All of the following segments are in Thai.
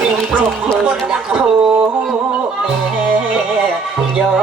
สิ่งปรบมือโทแม่ยอ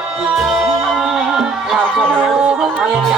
ดหญิงเราจะรู้ยังไง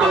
ดู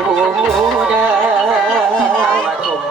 เด้อมาถูก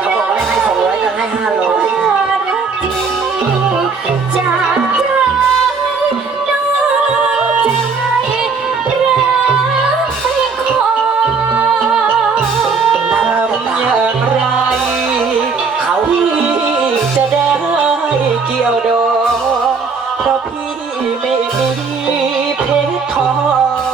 เขาบอกไม่ให้สอยจะให้ห้าร้อย จาก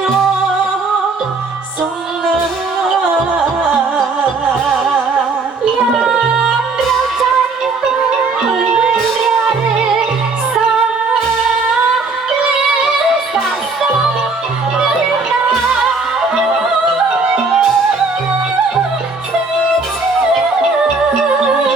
น้องสมนายามเราจันเปื้อนเรียนสาและสะสมน้ำตา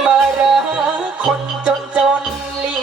มารักคนจนจนหลี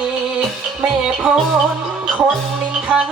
กไม่พ้นคนนินทา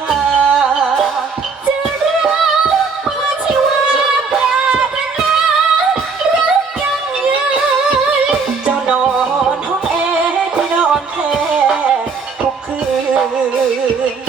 ทุกคื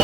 น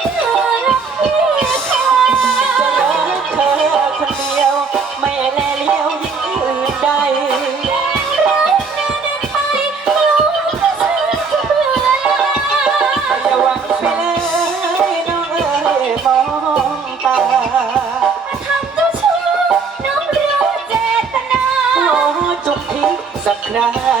งสักครา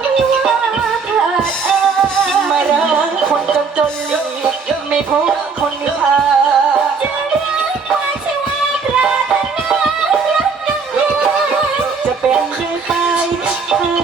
ไม่ว่าเริ่มารักคนจนจนไม่พ้นคนนินทาจะรักกว่าชีวาปรารถนารักยังยืนจะเป็นเรื่อยไป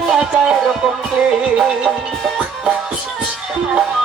ถ้าใจเรากลมกลืน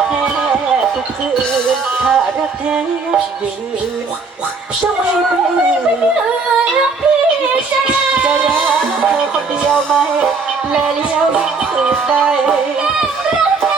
แท้ทุกคืนถ้ารักแท้ยืนจะไม่เป็นอื่นรักพี่จะจะรักเธอคนเดียวไหม และเลี้ยวยิ่งอื่นใดรักน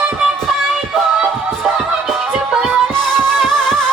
านไปกว่าฉันจะเบื่อ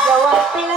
ย่าหวังไปเล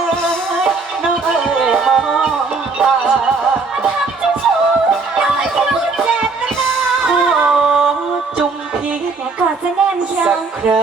ยน้องเอ๋ยมองตาทำเจ้าชู้น้อยรู้เจตนาขอจุมพิษกอดจะแน่นเชียสัวกครา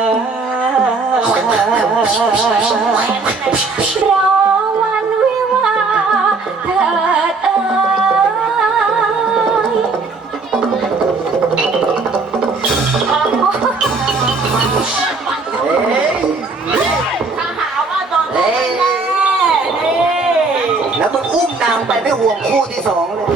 างไปไม่ห่วงคู่ที่สองเลย